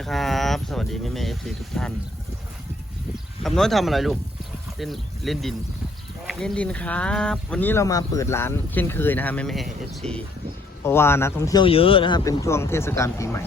นะครับ สวัสดีแม่แม่เอฟซีทุกท่านคำน้อยทำอะไรลูก เล่นเล่นดิน เล่นดินครับ วันนี้เรามาเปิดร้านเช่นเคยนะฮะแม่แม่เอฟซีเพราะว่านักท่องเที่ยวเยอะนะครับเป็นช่วงเทศกาลปีใหม่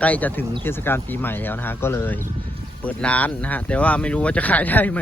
ใกล้จะถึงเทศกาลปีใหม่แล้วนะฮะก็เลยเปิดร้านนะฮะแต่ว่าไม่รู้ว่าจะขายได้ไหม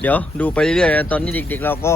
เดี๋ยวดูไปเรื่อยๆนะตอนนี้เด็ก ๆ เราก็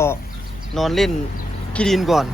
นอนเล่นขี้ดินก่อน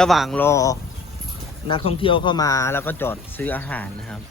ระหว่างรอนักท่องเที่ยวเข้ามาแล้วก็จอดซื้ออาหารนะครับ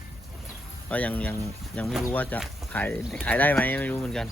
ก็ยังยังยังไม่รู้ว่าจะขายขายได้ไหมไม่รู้เหมือนกัน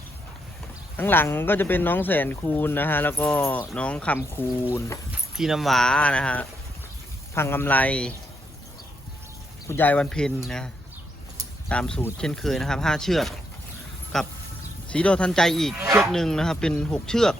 ข้งหลังก็จะเป็นน้องแสนคูณนะฮะแล้วก็น้องคำคูณพี่น้ำหวานะฮะพังกำไร คุณยายวันเพ็ญนะตามสูตรเช่นเคยนะครับห้าเชือก กับสีโดทันใจอีกเชือกหนึ่งนะครับ เป็นหกเชือก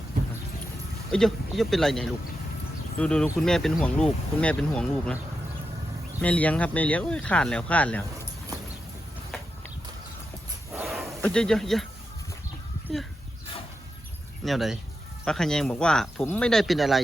เอ้ยเยอะเอ้ยเยอะเป็นไรเนี่ยลูกดูดูดูคุณแม่เป็นห่วงลูก คุณแม่เป็นห่วงลูกนะแม่เลี้ยงครับแม่เลี้ยงโอ้ยขาดแล้วขาดแล้ว เอ้ยเยอะเยอะเยอะเยอะแนวใดป้าขยงบอกว่า ผมไม่ได้เป็นอะไร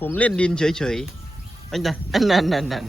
ผมเล่นดินเฉยๆอันนั้นอันนั้นนั่นนั่น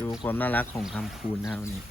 ดูความน่ารักของคำคูณนะครับวันนี้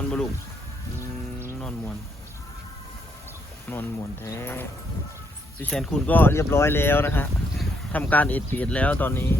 วนบลุอืมนอนมวนนอนมวนแท้พี่แชนคุณก็เรียบร้อยแล้วนะฮะทำการเอ็ดเปียดแล้วตอนนี้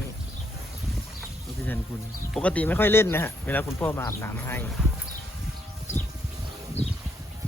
พี่แชนคุณ ปกติไม่ค่อยเล่นนะฮะ เวลาคุณพ่อมาอาบน้ำให้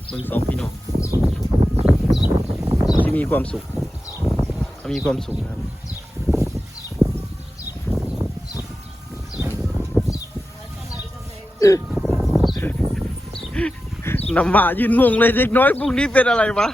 เบิ่งสองพี่น้องที่มีความสุขเขามีความสุขนะครับ น้ำหมายืนงงเลยเด็กน้อยพวกนี้เป็นอะไรวะ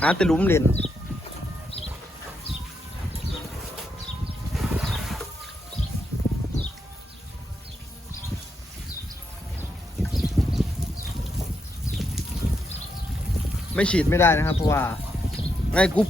หาแต่ลุมเหรียญไม่ฉีดไม่ได้นะครับ เพราะว่าไงกรุ๊ป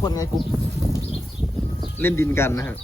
คนไงกรุ๊ปเล่นดินกันนะครับ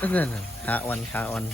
นั่นน่ะขาอ่อนขาอ่อน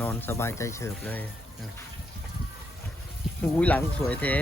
นอนสบายใจเฉิบเลยอะอุ้ยหลังสวยแท้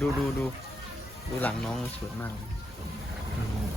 ดูดูดู ดูหลังน้องสวยมากอืม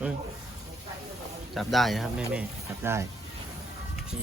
เอ้ย จับได้นะครับแม่แม่จับได้นี่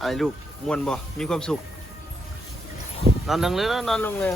อะไรลูกมวนบ่มีความสุข นอนลงเลยนะนอนลงเลย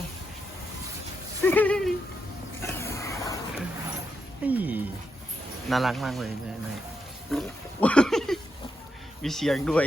เฮ้ยน่ารักมากเลยแม่แม่มีเสียงด้วย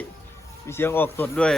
มีเสียงออกสดด้วย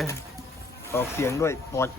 ออกเสียงด้วยปอด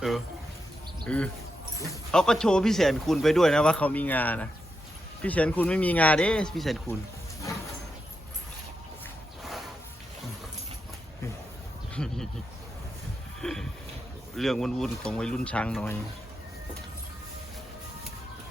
เออเออ เขาก็โชว์พี่แสนคุณไปด้วยนะว่าเขามีงานนะพี่แสนคุณไม่มีงานเด้พี่แสนคุณเรื่องวุ่นๆของวัยรุ่นช้างน้อย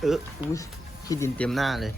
เอออุ้ยขี้ดินเต็มหน้าเลย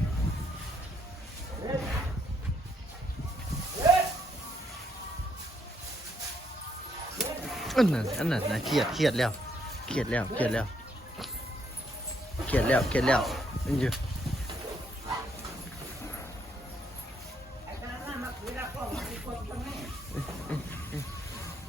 อันนั้นอันนั้นนะเครียดเครียดแล้ว เครียดแล้ว เครียดแล้ว ขียนแล้วเขียนแล้วอยู่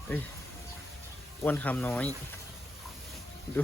เอ้ยอ้วนคำน้อย ดู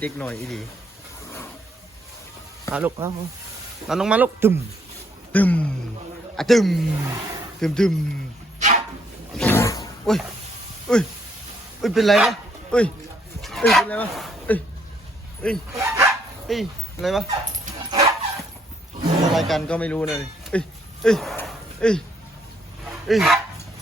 เด็กหน่อยอีดีเอาลูกเอาเอาน้องมาลูกตึมตึมอะตึมตึมตึมโอ้ยโอ้ยโอ้ยเป็นไรวะโอ้ยเอ้ยเป็นไรวะ เอ้ยเอ้ยเอ้ยอะไรวะอะไรกันก็ไม่รู้เลยเอ้ยเอ้ยเอ้ยเอ้ย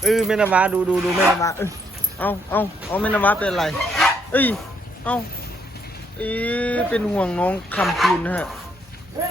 เออแม่นาวาดูดูดูแม่นาวาเอ้ยเอาเอาเอาแม่นาวาเป็นอะไร เอ้ยเอาเอ้ยเป็นห่วงน้องคำคูณนะฮะ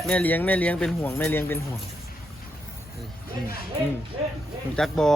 แม่เลี้ยงแม่เลี้ยงเป็นห่วงแม่เลี้ยงเป็นห่วงอืมอือจักบอ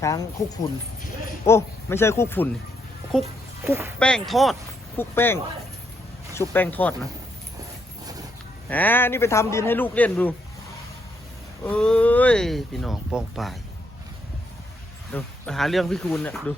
ช้างคุกฝุ่น โอ้ ไม่ใช่คุกฝุ่น คุกคุกแป้งทอด คุกแป้ง ชุบแป้งทอดนะอ่านี่ไปทำดินให้ลูกเล่นดู เอ้ย พี่น้องป้องปายดูไปหาเรื่องพี่คูณเนี่ยดู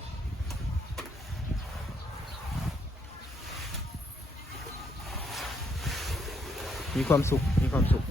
มีความสุข มีความสุข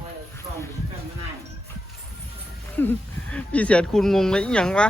พี่เสียดคุณงงเลยอหย่างวะ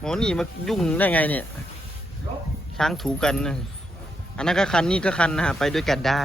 หมอนี่มายุ่งได้ไงเนี่ย ช้างถูกันนะ อันนั้นก็คันนี่ก็คันนะฮะไปด้วยกันได้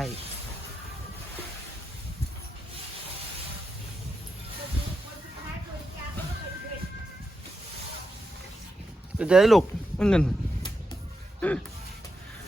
จะได้หลกมันเงิน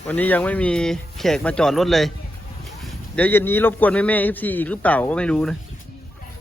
วันนี้ยังไม่มีแขกมาจอดรถเลย เดี๋ยวเย็นนี้รบกวนแม่แม่เอฟซีอีกหรือเปล่าก็ไม่รู้นะ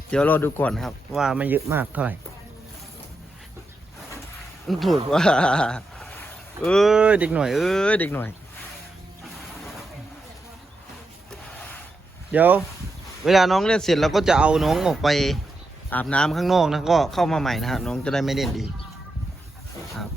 เดี๋ยวรอดูก่อนครับ ว่าไม่เยอะมากเท่าไหร่ถูกว่า เอ้ยเด็กหน่อย เอ้ยเด็กหน่อย เดี๋ยว เวลาน้องเล่นเสร็จเราก็จะเอาน้องออกไปอาบน้ำข้างนอกนะก็เข้ามาใหม่นะฮะน้องจะได้ไม่เล่นดีครับ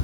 เ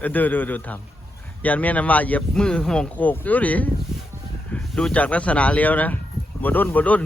อ้ยดูดูดูทำยันเมียนมาเหยียบมือห่วงโคกดูดิดูจากลักษณะแล้วนะบด้นบด้น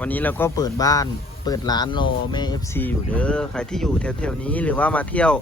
วันนี้เราก็เปิดบ้านเปิดร้านรอแม่ FC อยู่เด้อใครที่อยู่แถวๆนี้หรือว่ามาเที่ยว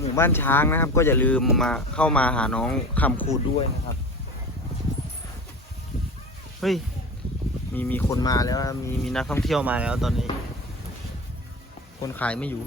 หมู่บ้านช้างนะครับ ก็อย่าลืมมาเข้ามาหาน้องคำคูณด้วยนะครับ เฮ้ย มีมีคนมาแล้วมีมีนักท่องเที่ยวมาแล้วตอนนี้ คนขายไม่อยู่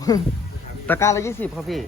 ตะกร้าละยี่สิบครับพี่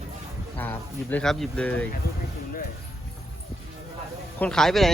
ครับ หยิบเลยครับ หยิบเลย คนขายไปไหน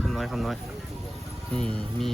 คำน้อยคำน้อย นี่มี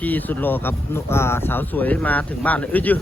พี่สุดหล่อกับอ่าสาวสวยมาถึงบ้านเลยเอ้ยจื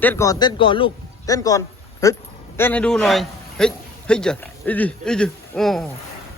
เต้นก่อนเต้นก่อนลูก เต้นก่อนเฮ้ยเต้นให้ดูหน่อยเฮ้ยเฮ้ยจ้ะเอ้ยดิเอ้ยดิโอ้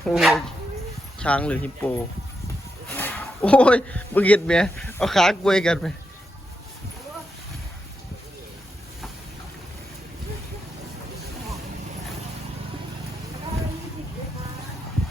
โหช้างหรือฮิปโปโอ้ยมึงเห็นไหมเอาขากวยกันไหม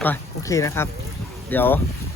ไปโอเคนะครับ เดี๋ยว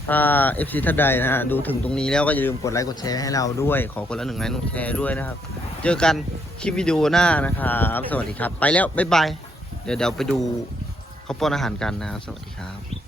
ถ้า FC ท่านใดนะฮะดูถึงตรงนี้แล้วก็อย่าลืมกดไลค์กดแชร์ให้เราด้วย ขอคนละหนึ่งไลค์หนึ่งแชร์ด้วยนะครับ เจอกันคลิปวิดีโอหน้านะครับ สวัสดีครับ ไปแล้ว บ๊ายบาย เดี๋ยวเดี๋ยวไปดูเขาป้อนอาหารกันนะครับสวัสดีครับ